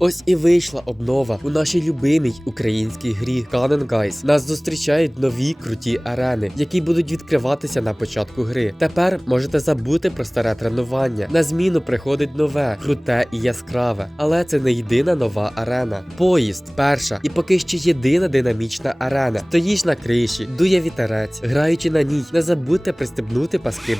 Ось і вийшла обнова у нашій любимій українській грі Canon Guys. Нас зустрічають нові круті арени, які будуть відкриватися на початку гри. Тепер можете забути про старе тренування. На зміну приходить нове, круте і яскраве. Але це не єдина нова арена. Поїзд перша і поки що єдина динамічна арена. Стоїш на криші, дує вітерець, граючи на ній, не забудьте пристебнути паски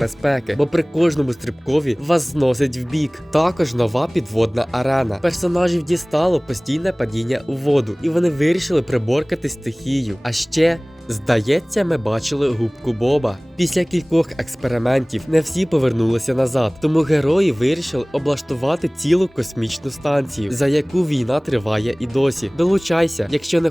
безпеки, бо при кожному стрибкові вас зносить в бік. Також нова підводна арена. Персонажів дістало постійне падіння у воду, і вони вирішили приборкати стихію. А ще. Здається, ми бачили губку Боба. Після кількох експериментів не всі повернулися назад, тому герої вирішили облаштувати цілу космічну станцію, за яку війна триває і досі. Долучайся, якщо не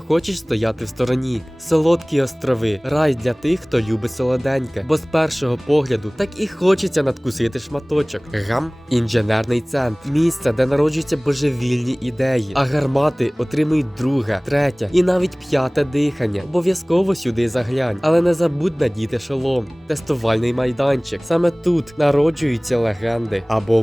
хочеш стояти в стороні. Солодкі острови, рай для тих, хто любить солоденьке, бо з першого погляду так і хочеться надкусити шматочок. Гам інженерний центр, місце, де народжуються божевільні ідеї, а гармати отримують друге, третє і навіть п'яте дихання. Обов'язково сюди заглянь, але не забудь надіти шолом. Тестувальний майданчик. Саме тут народжуються легенди або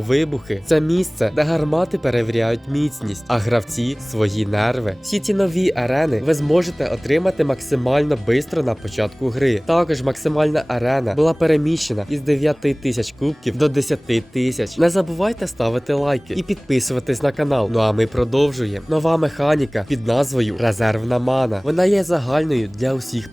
вибухи. Це місце, де гармати перевіряють міцність, а гравці свої нерви. Всі ці нові арени ви зможете отримати максимально швидко на початку гри. Також максимальна арена була переміщена із 9 тисяч кубків до 10 тисяч. Не забувайте ставити лайки і підписуватись на канал. Ну а ми продовжуємо. Нова механіка під назвою Резервна мана. Вона є загальною для усіх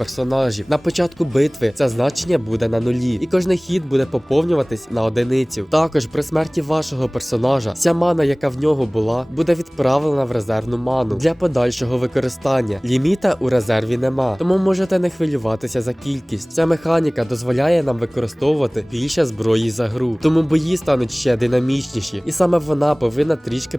персонажів. На початку битви це значення буде на нулі, і кожний хід буде поповнюватись на одиницю. Також при смерті вашого персонажа вся мана, яка в нього була, буде відправлена в резервну ману для подальшого використання. Ліміта у резерві нема, тому можете не хвилюватися за кількість. Ця механіка дозволяє нам використовувати більше зброї за гру, тому бої стануть ще динамічніші, і саме вона повинна трішки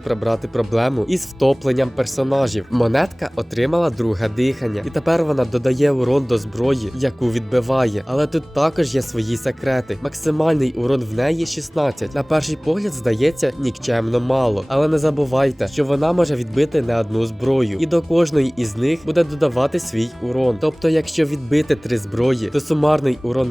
прибрати проблему із втопленням персонажів. Монетка отримала друге дихання, і тепер вона додає урон до зброї, яку відбиває. Але тут також є свої секрети. Максимальний урон в неї 16. На перший погляд здається нікчемно мало, але не забувайте, що вона може відбити не одну зброю, і до кожної із них буде додавати свій урон. Тобто, якщо відбити три зброї, то сумарний урон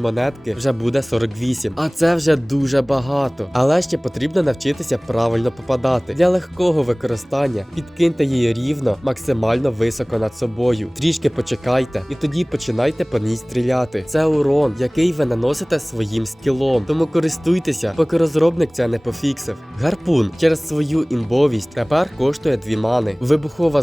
монетки вже буде 48. А це вже дуже багато. Але ще потрібно навчитися правильно попадати. Для легкого використання підкиньте її рівно, максимально високо над собою. Трішки почекайте, і тоді починайте по ній стріляти. Це урон, який ви наносите своїм скілом. Тому користуйтеся, поки розробник це не пофіксив. Гарпун через свою імбовість тепер коштує дві мани. Вибухова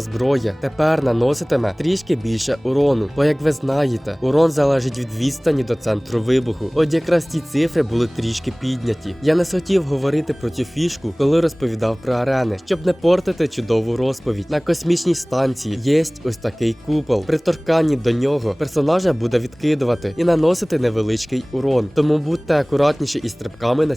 зброя тепер наноситиме трішки більше урону. Бо як ви знаєте, урон залежить від відстані до центру вибуху. От якраз ті цифри були трішки підняті. Я не хотів говорити про цю фішку, коли розповідав про арени, щоб не портити чудову розповідь. На космічній станції є ось такий купол. При торканні до нього персонажа буде відкидувати і наносити невеличкий урон. Тому будьте акуратніші із стрибками на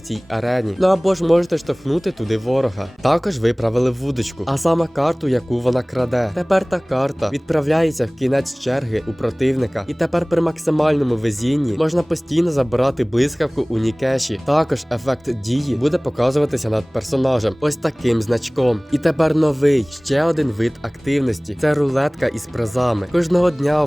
цій арені. Ну або ж можете штовхнути туди ворога. Також виправили вудочку, а саме карту, яку вона краде. Тепер та карта відправляється в кінець черги у противника. І тепер при максимальному везінні можна постійно забирати блискавку у Нікеші. Також ефект дії буде показуватися над персонажем, ось таким значком. І тепер новий ще один вид активності. Це рулетка із призами. Кожного дня у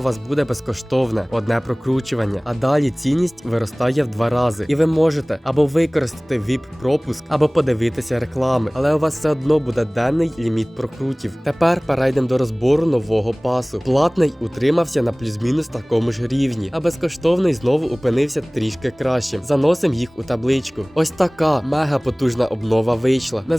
вас буде безкоштовне одне прокручування, а далі цінність виростає в два рази. І ви можете або використати vip пропуск, або подивитися реклами. Але у вас все одно буде денний ліміт прокрутів. Тепер перейдемо до розбору нового пасу. Платний утримався на плюс-мінус такому ж рівні, а безкоштовний знову опинився трішки кращим. Заносимо їх у табличку. Ось така мега потужна обнова вийшла. Не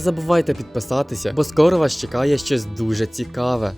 забувайте підписатися, бо скоро вас чекає щось дуже цікаве.